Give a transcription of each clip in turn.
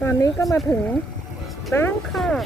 ตอนนี้ก็มาถึงแบงคอก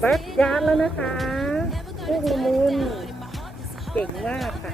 แบ็กยาร์ดแล้วนะคะลูกมุนเก่งมากค่ะ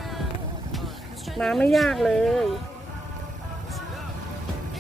มาไม่ยากเลย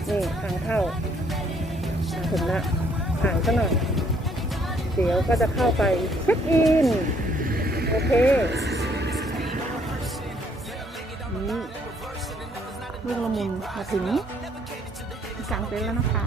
นี่ทางเข้ามาถึงละถ่ายซะหน่อย เดี๋ยวก็จะเข้าไปเช็คอิน โอเค มาถึงกลางเต็นท์แล้วนะคะ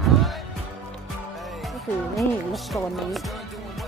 ก็คือนี่ลูกโซนนี้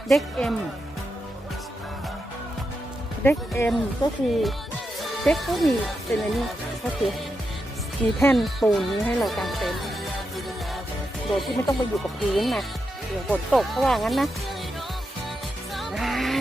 เด็กเอ็มเด็กเอ็มก็คือเด็กก็มีเป็นอันนี้ก็คือมีแท่นปูนนี้ให้เรากางเต็นท์โดยที่ไม่ต้องไปอยู่กับพื้นนะเดี๋ยวฝนตกเขาว่างั้นนะ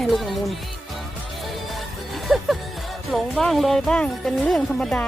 ลูกละมุนหลงบ้างเลยบ้างเป็นเรื่องธรรมดา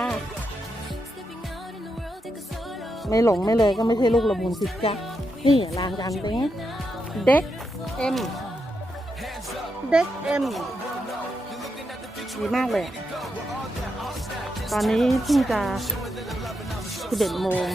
ไม่หลงไม่เลยก็ไม่ใช่ลูกละมุนสิจ้ะนี่ลานกันเป็นไงเด็กเอ็มเด็กเอ็มดีมากเลย ตอนนี้เพิ่งจะ11โมง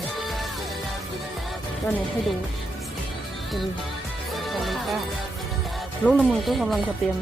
ก็เนี่ยให้ดูเป็นตอนนี้ก็ลูกละมุนก็กำลังจะเตรียม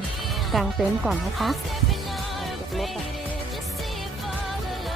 กางเต็นท์ก่อนนะคะรถอะ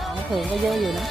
ของเถิงก็เยอะอยู่นะ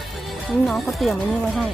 นี่น้องเขาเตรียมไว้นี่ไว้ให้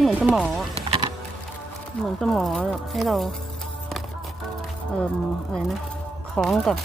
เหมือนสมอ เหมือนสมอแบบให้เรา เอ่มอะไรนะคล้องกับ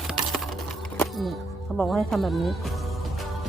นี่เขาบอกว่าให้ทำแบบนี้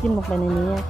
จิ้มลงไปในนี้อะ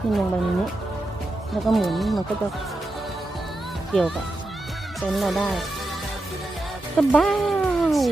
จิ้มลงไปในนี้ แล้วก็หมุนมันก็จะเกี่ยวกับเต็นท์เราได้สบาย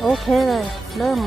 โอเคเลย เริ่ม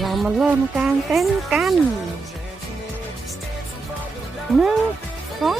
เรามาเริ่มกางเต็นท์กัน หนึ่งสอง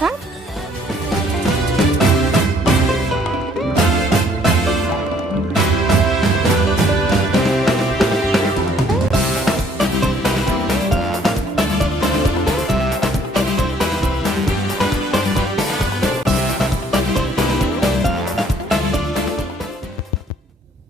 สาม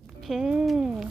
โอเค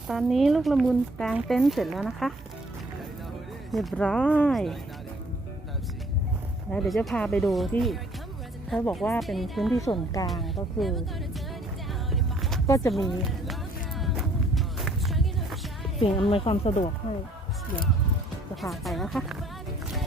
ตอนนี้ลูกละมุนกลางเต็นท์เสร็จแล้วนะคะ เรียบร้อย แล้วเดี๋ยวจะพาไปดูที่เขาบอกว่าเป็นพื้นที่ส่วนกลางก็คือ ก็จะมีสิ่งอำนวยความสะดวกให้เดี๋ยวจะพาไปนะคะ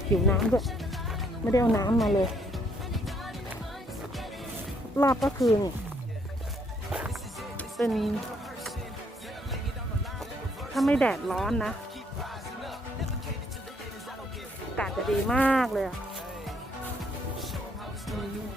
หิวน้ำด้วยไม่ได้เอาน้ำมาเลย รอบก็คือเป็น ถ้าไม่แดดร้อนนะอากาศจะดีมากเลยอะ อืม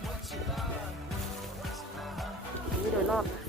นี่โดยรอบนะ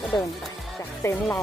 ก็เดินไปจากเต็นท์เรา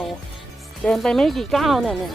เดินไปไม่กี่ก้าวเนี่ยเนี่ย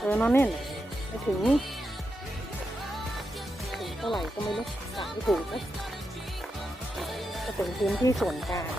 เดินมาเนี่ยไปถึงถึงเท่าไหร่ก็ไม่รู้กะไม่ถูกนะก็ถึงพื้นที่ส่วนกลาง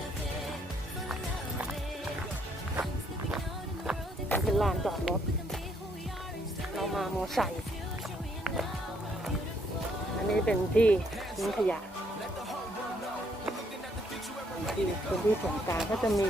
เป็นลานจอดรถ เรามาโมอไซค์ นี้เป็นที่ทิ้งขยะที่เป็นที่ส่วนกลางก็จะมี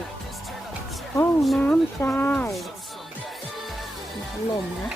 ห้องน้ำชายลมนะ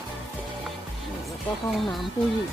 แล้วก็ห้องน้ำผู้หญิง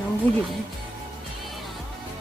น้ำผู้หญิง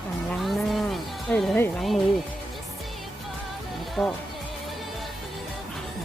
อ่างล้างหน้า เอ้ยเฮ้ยล้างมือ แล้วก็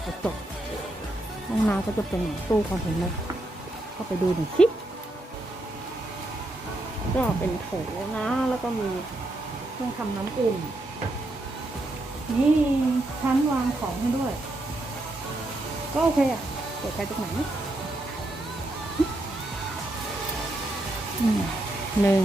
กระจกห้องน้ำก็จะเป็นตู้คอนเทนเนอร์เข้าไปดูหน่อยสิ ก็เป็นโถนะ แล้วก็มีเครื่องทำน้ำอุ่น นี่ชั้นวางของให้ด้วย ก็โอเคอะเปิดใครตรงไหนอืมหนึ่ง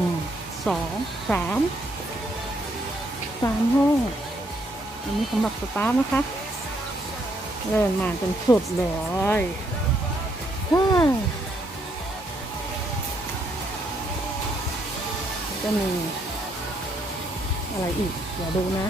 สองสามสามห้องอันนี้สำหรับสตาฟนะคะเดินมาจนสุดเลยว้า วจะมีอะไรอีก เดี๋ยวดูนะ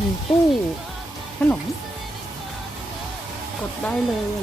มีตู้ขนม กดได้เลย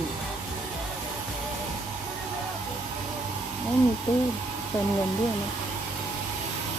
ไม่มีตู้เติมเงินด้วยนะ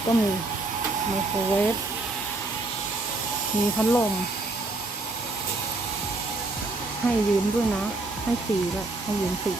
ก็มีไมโครเวฟ มีพัดลม ให้ยืมด้วยนะ ให้ฟรีด้วยให้ยืมฟรี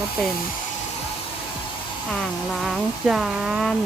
ก็เป็นอ่างล้างจาน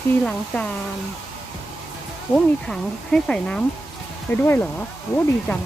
ที่ล้างจานโอ้มีถังให้ใส่น้ำไปด้วยเหรอโอ้ดีจัง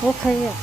โอเคอะ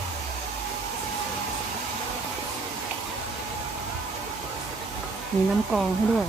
มีน้ำกองให้ด้วย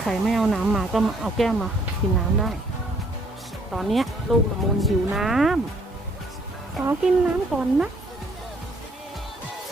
ใครไม่เอาน้ำมาก็มาเอาแก้วมา กินน้ำได้ ตอนนี้ลูกละมุนหิวน้ำขอกินน้ำก่อนนะ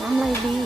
น้ำอะไรดี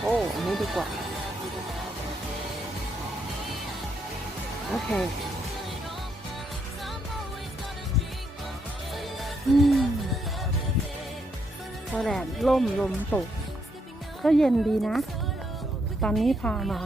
โอ้อันนี้ดีกว่า โอเค อืมพอแดดล่มลมตก ก็เย็นดีนะ ตอนนี้พามา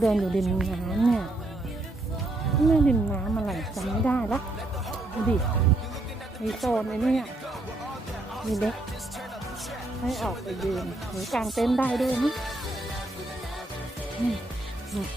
เดินอยู่ริมน้ำเนี่ยไม่ริมน้ำอะไรจำไม่ได้ละดูดิมีโซนไอ้เนี่เด็กให้ออกไปยืนหรือกางเต็นท์ได้ด้วยนะอืมอืม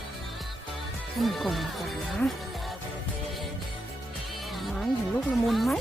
อืมก่อนก่อนะไหมเห็นลูกละมุนไหม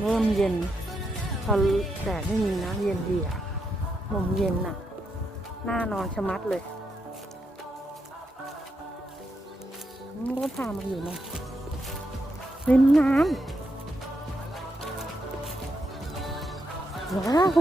เริ่มเย็นพอแดดไม่มีนะเย็นดีอะลมเย็นน่ะ หน้านอนชะมัดเลยอืมก็พามาอยู่นะ ริมน้ำว้าว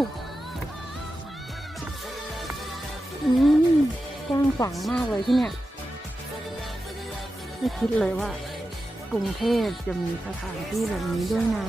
อืมกว้างขวางมากเลยที่เนี่ย ไม่คิดเลยว่ากรุงเทพจะมีสถานที่แบบนี้ด้วยนะ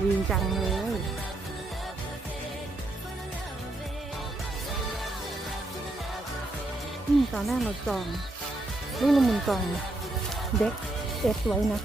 ดีจังเลยอืมตอนแรกเราจองลูกละมุนจอง เด็กเอสไว้นะ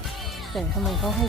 แต่ทำไมเขาให้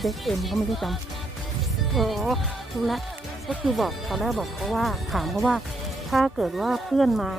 เด็กเอ็มเขาไม่รู้จำอ๋อรู้ละก็คือบอกตอนแรกบอกเขาว่า ถามเขาว่า ถ้าเกิดว่าเพื่อนมา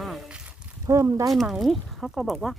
เพิ่มได้ไหม เขาก็บอกว่า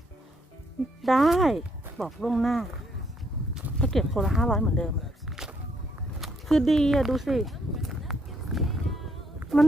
ได้บอกล่วงหน้าก็เก็บคนละห้าร้อยเหมือนเดิม คือดีอะดูสิ มัน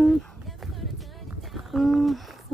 อืม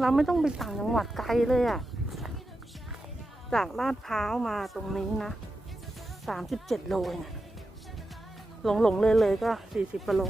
เราไม่ต้องไปต่างจังหวัดไกลเลยอะ จากลาดพร้าวมาตรงนี้นะสามสิบเจ็ดโลเนี่ยหลงหลงเลยเลยก็สี่สิบโล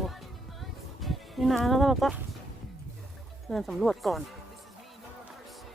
นี่นะแล้วเราก็เดินสำรวจก่อน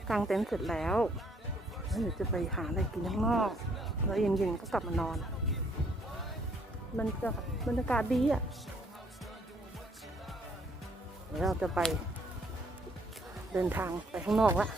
กางเต็นท์เสร็จแล้วแล้วเดี๋ยวจะไปหาอะไรกินข้างนอกแล้วเย็นๆก็กลับมานอน มันจะบรรยากาศดีอะเดี๋ยวเราจะไปเดินทางไปข้างนอกละ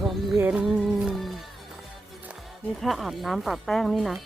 อารมณ์เย็น นี่ถ้าอาบน้ำปะแป้งนี่นะ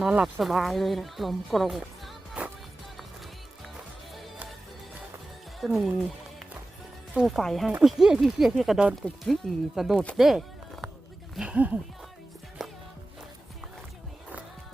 นอนหลับสบายเลยนะ ลมโกรกจะมีตู้ไฟให้อุ้ยเฮียเฮียเฮียเฮียกระโดดกระโดดเด้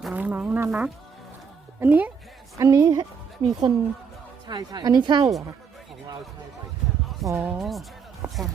น้องน้องน่ารัก อันนี้ อันนี้มีคน ใช่ใช่อันนี้เช่าเหรอคะของเราใช่ใช่อ๋อค่ะ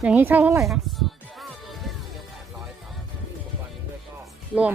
อย่างนี้เช่าเท่าไหร่คะร้อยครับมีอุปกรณ์นี้ด้วยก็รวม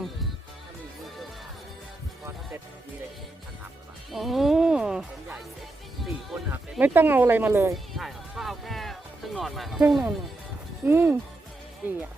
ถ้ามีลูกเพิ่มก็ถ้าเซ็ตดีเลยพันสามร้อยบาทอ๋อผมใหญ่อยู่เลยสี่คนครับเป็นไม่ต้องเอาอะไรมาเลย ใช่ครับ ก็เอาแค่เครื่องนอนมาครับเครื่องนอนมา อืมดีอะ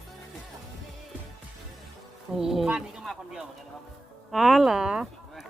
นี่บ้านนี้ก็มาคนเดียวเหมือนกันนะครับอ๋อเหรอ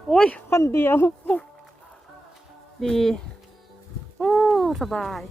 โอ้ย คนเดียว ดี โอ้ สบาย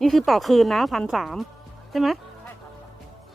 นี่คือต่อคืนนะพันสามใช่ไหมใช่ครับ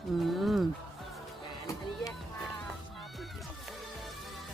อืมแต่อันนี้แยกค่า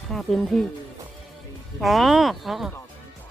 ค่าพื้นที่ค่าพื้นที่อ๋ออ๋ออ๋อต่อสองต่อ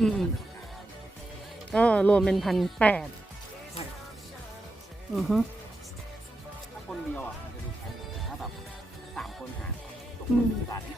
อืมอืมก็รวมเป็นพันแปดใช่อือฮึถ้าคนเดียวอะมันจะดูแพงแต่ถ้าแบบสามคนหารตกอืมสิบบาทนี่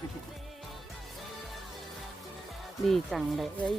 ดีจังเลย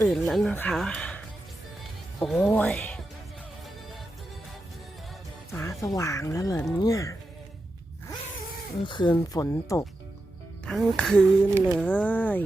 ตื่นแล้วนะคะ โอ้ยฟ้าสว่างแล้วเหรอเนี่ยเมื่อคืนฝนตก ทั้งคืนเลย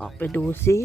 ออกไปดูสิ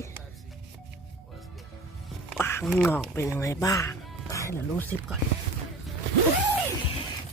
ว้าวางนอกเป็นยังไงบ้างได้เดี๋ยวรู้ซิปก่อน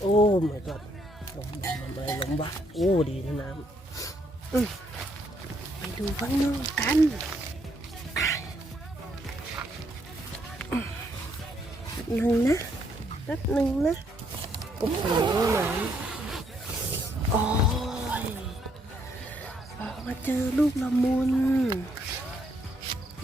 โอ้ my god ลมลมอะไรลมวะโอ้ดีนะน้ำ ดูข้างนอกกันหนึ่งนะแป๊บหนึ่งนะโอ้โหน้ำโอ้ยออกมาเจอลูกละมุน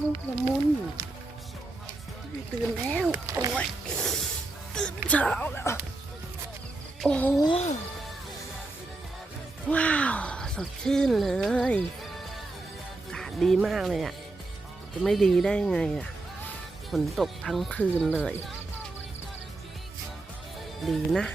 ลูกละมุน ตื่นแล้ว โอ้ย ตื่นเช้าแล้ว โอ้ ว้าว สดชื่นเลย ดีมากเลยอะ่ะ จะไม่ดีได้ไงอะ่ะฝนตกทั้งคืนเลย ดีนะ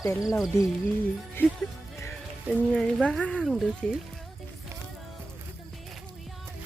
เต็นท์เราดี เป็นไงบ้างดูสิ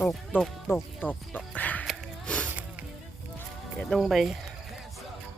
ตกตกตกตกตกเดี๋ยวต้องไป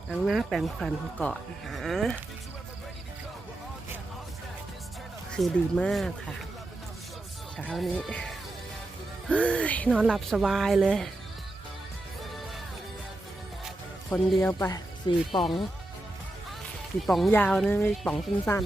ล้างหน้าแปรงฟันก่อนนะคือดีมากค่ะเช้านี้ นอนหลับสบายเลย คนเดียวไปสี่ป๋อง สี่ป๋องยาวนะไม่ป๋องสั้น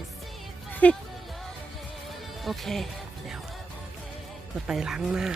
ๆ โอเค เดี๋ยว จะไปล้างหน้า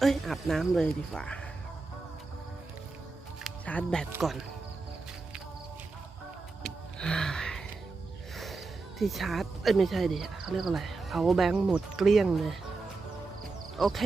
เอ้ย อาบน้ำเลยดีกว่า ชาร์จแบตก่อน ที่ชาร์จ เอ้ย ไม่ใช่ดิเขาเรียกอะไร power bank หมดเกลี้ยงเลย โอเค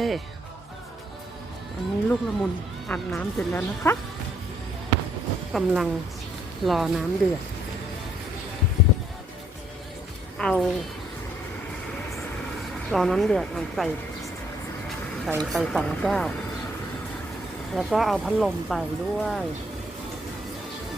อันนี้ลูกละมุนอาบน้ำเสร็จแล้วนะคะกำลังรอน้ำเดือด เอารอน้ำเดือดเอาใส่ใส่ไปสองแก้ว แล้วก็เอาพัดลมไปด้วย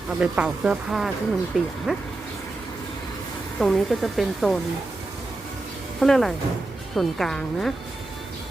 เอาไปเป่าเสื้อผ้าที่มันเปียกนะ ตรงนี้ก็จะเป็นโซนเขาเรียกอะไรส่วนกลางนะ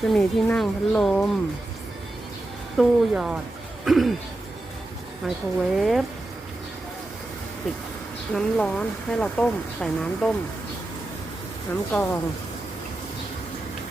จะมีที่นั่งพัดลม ตู้หยอด ไมโครเวฟติดน้ำร้อนให้เราต้ม ใส่น้ำต้ม น้ำกรอง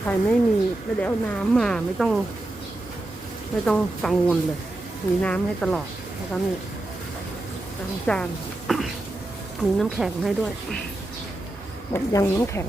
ใครไม่มีไม่ได้เอาน้ำมา ไม่ต้อง ไม่ต้องกังวลเลย มีน้ำให้ตลอด แล้วก็มีล้างจานมีน้ำแข็งให้ด้วยหมดยังน้ำแข็ง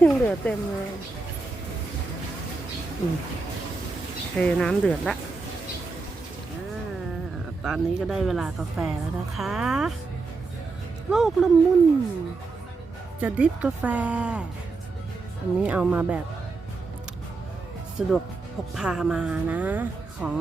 ยังเหลือเต็มเลย อืม เทน้ำเดือดละตอนนี้ก็ได้เวลากาแฟแล้วนะคะ โลกละมุน จะดิฟกาแฟ อันนี้เอามาแบบ สะดวกพกพามานะ ของ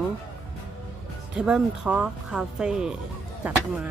Table Talk Cafe จัดมา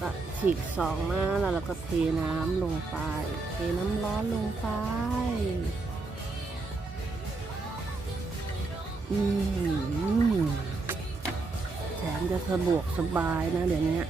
ก็ฉีกซองมาแล้วเราก็เทน้ำลงไป เทน้ำร้อนลงไป อืมแถมจะสะดวกสบายนะเดี๋ยวนี้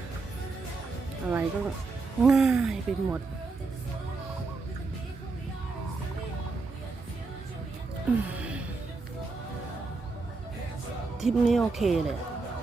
อะไรก็ง่ายไปหมดทริปนี้โอเคเลย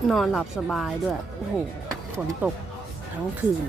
นอนหลับสบายด้วย โอ้โห ฝนตกทั้งคืน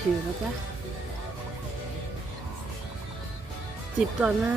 ชิวๆนะจ๊ะจิบก่อนนะ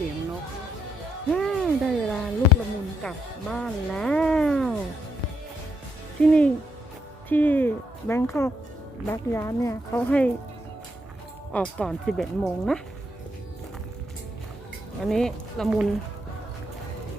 สียงนกได้เวลาลูกละมุนกลับบ้านแล้ว ที่นี่ที่แบงคอกแบ็กยาร์ดเนี่ยเขาให้ออกก่อน 11 โมงนะ อันนี้ละมุน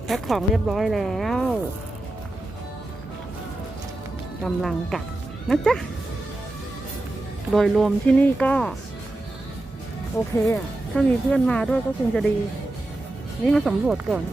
แพ็คของเรียบร้อยแล้วกำลังกลับนะจ๊ะ โดยรวมที่นี่ก็ โอเคอะถ้ามีเพื่อนมาด้วยก็คงจะดี นี่มาสำรวจก่อน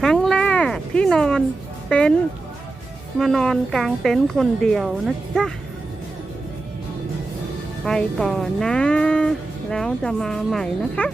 ครั้งแรกที่นอนเต็นท์มานอนกลางเต็นท์คนเดียวนะจ๊ะ ไปก่อนนะ แล้วจะมาใหม่นะคะ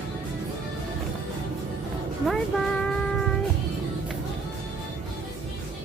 บายบาย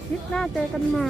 คลิปหน้าเจอกันใหม่